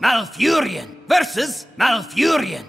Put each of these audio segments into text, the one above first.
Malfurion versus Malfurion.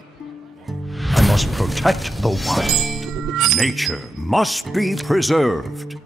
I must protect the wild. Nature must be preserved.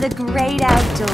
The great outdoors.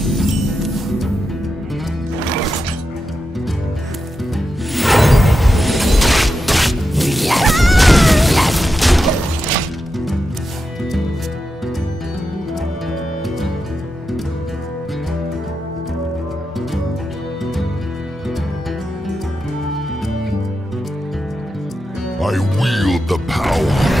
I wield the power.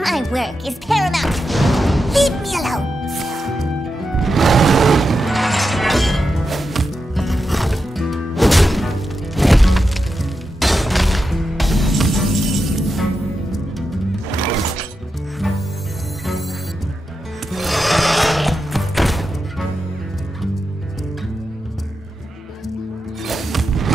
My work is paramount. Leave me alone.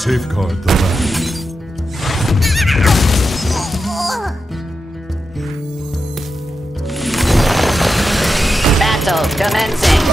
Safeguard the land. Battle commencing.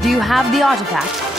Do you have the artifact?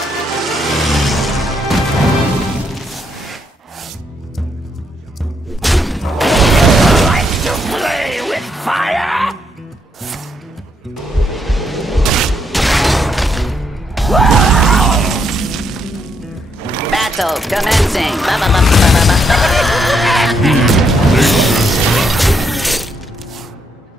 Battle commencing. Ba, ba, ba.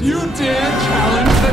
You dare challenge the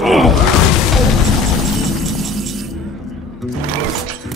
dragon?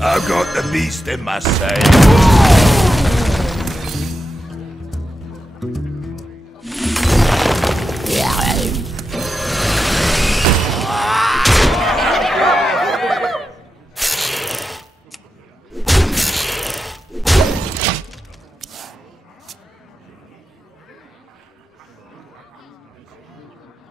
I've got the beast in my sight.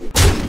you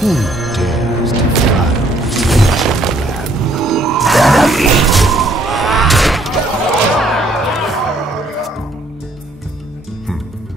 Who dares defile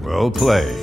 the well played.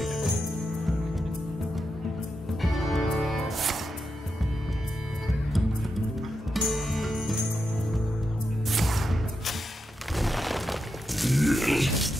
Yeah.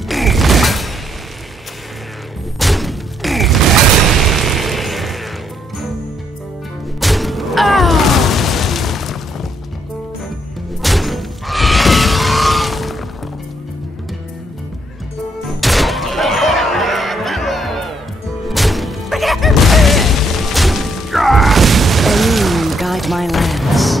My lands.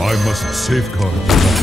I must safeguard